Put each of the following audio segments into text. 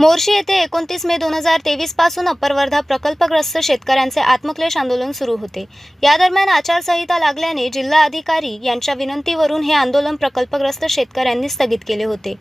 मोर्शी येथे एकोणतीस मे दोन हजार तेवीसपासून अप्पर वर्धा प्रकल्पग्रस्त शेतकऱ्यांचे आत्मक्लेश आंदोलन सुरू होते. या दरम्यान आचारसंहिता लागल्याने जिल्हा अधिकारी यांच्या विनंतीवरून हे आंदोलन प्रकल्पग्रस्त शेतकऱ्यांनी स्थगित केले होते.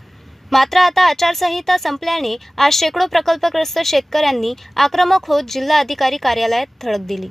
मात्र आता आचारसंहिता संपल्याने आज शेकडो प्रकल्पग्रस्त शेतकऱ्यांनी आक्रमक होत जिल्हा अधिकारी कार्यालयात धडक दिली.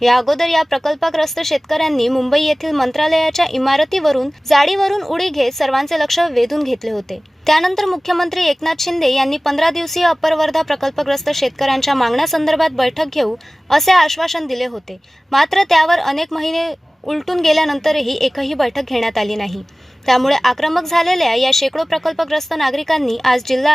या अगोदर या प्रकल्पग्रस्त शेतकऱ्यांनी मुंबई येथील मंत्रालयाच्या इमारतीवरून जाडीवरून उडी घेत सर्वांचे लक्ष वेधून घेतले होते. त्यानंतर मुख्यमंत्री एकनाथ शिंदे यांनी पंधरा दिवसीय अपर वर्धा प्रकल्पग्रस्त शेतकऱ्यांच्या मागण्यासंदर्भात बैठक घेऊ असे आश्वासन दिले होते. मात्र त्यावर अनेक महिने उलटून गेल्यानंतरही एकही बैठक घेण्यात आली नाही. त्यामुळे आक्रमक झालेल्या या शेकडो प्रकल्पग्रस्त नागरिकांनी आज जिल्हा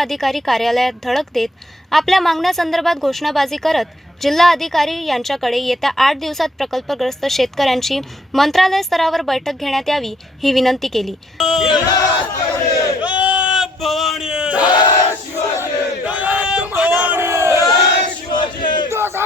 अधिकारी कार्यालयात धडक देत आपल्या मागण्यासंदर्भात घोषणाबाजी करत जिल्हा अधिकारी यांच्याकडे येत्या आठ दिवसात प्रकल्पग्रस्त शेतकऱ्यांची मंत्रालय स्तरावर बैठक घेण्यात यावी ही विनंती केली.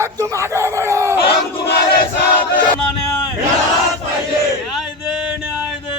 तो साहब तुम आगे बढ़ो हम तुम्हारे साथ न्याय न्याय दे। न्याय दे।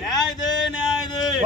न्याय दे न्याय दे।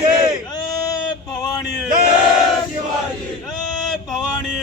जय भवानी। जय शिवाजी। जय भवानी।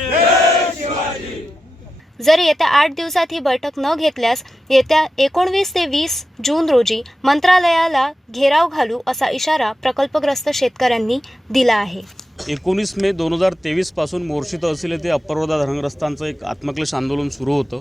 जर येत्या आठ दिवसात ही बैठक न घेतल्यास येत्या एकोणवीस ते वीस जून रोजी मंत्रालयाला घेराव घालू असा इशारा प्रकल्पग्रस्त शेतकऱ्यांनी दिला आहे. एकोणीस मे दोन हजार तेवीसपासून मोर्शी तहसील येथे अप्परवर्धा धरणग्रस्तांचं एक आत्मक्लेश आंदोलन सुरू होतं.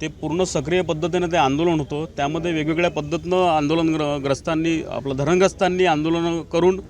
ते पूर्ण सक्रिय पद्धतीनं ते आंदोलन होतं. त्यामध्ये वेगवेगळ्या पद्धतीनं आंदोलन ग्रस्तांनी आपलं धरणग्रस्तांनी आंदोलनं करून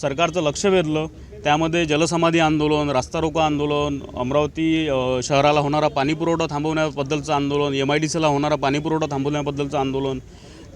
सरकारचं लक्ष वेधलं. त्यामध्ये जलसमाधी आंदोलन रास्ता रोको आंदोलन अमरावती शहराला होणारा पाणीपुरवठा थांबवण्याबद्दलचं आंदोलन एम आय डी सीला होणारा पाणीपुरवठा थांबवण्याबद्दलचं आंदोलन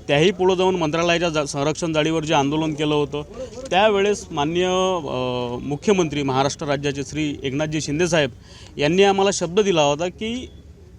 त्याही पुढं जाऊन मंत्रालयाच्या जा संरक्षण जाळीवर जे आंदोलन केलं होतं त्यावेळेस मान्य मुख्यमंत्री महाराष्ट्र राज्याचे श्री एकनाथजी शिंदेसाहेब यांनी आम्हाला शब्द दिला होता की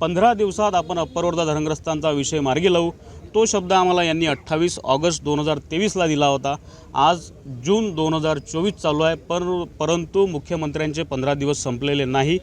पंधरा दिवसात आपण अप्परवर्धा धरणग्रस्तांचा विषय मार्गी लावू. तो शब्द आम्हाला यांनी अठ्ठावीस ऑगस्ट दोन हजार तेवीसला दिला होता. आज जून दोन हजार चोवीस चालू आहे पर परंतु मुख्यमंत्र्यांचे पंधरा दिवस संपलेले नाही.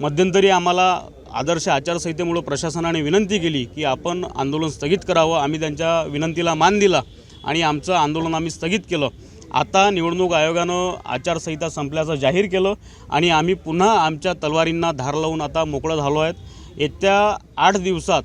मध्यंतरी आम्हाला आदर्श आचारसंहितेमुळं प्रशासनाने विनंती केली की आपण आंदोलन स्थगित करावं. आम्ही त्यांच्या विनंतीला मान दिला आणि आमचं आंदोलन आम्ही स्थगित केलं. आता निवडणूक आयोगानं आचारसंहिता संपल्याचं जाहीर केलं आणि आम्ही पुन्हा आमच्या तलवारींना धार लावून आता मोकळं झालो आहेत. येत्या आठ दिवसात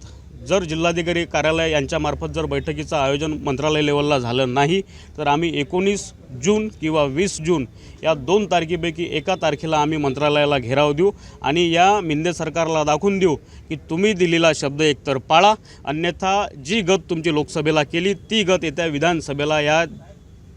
जर जिल्हाधिकारी कार्यालय यांच्यामार्फत जर बैठकीचं आयोजन मंत्रालय लेवलला झालं नाही तर आम्ही एकोणीस जून किंवा वीस जून या दोन तारखेपैकी एका तारखेला आम्ही मंत्रालयाला घेराव देऊ आणि या मिंदे सरकारला दाखवून देऊ की तुम्ही दिलेला शब्द एकतर पाळा अन्यथा जी गत तुमची लोकसभेला केली ती गत येत्या विधानसभेला या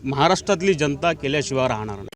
महाराष्ट्रातली जनता केल्याशिवाय राहणार नाही.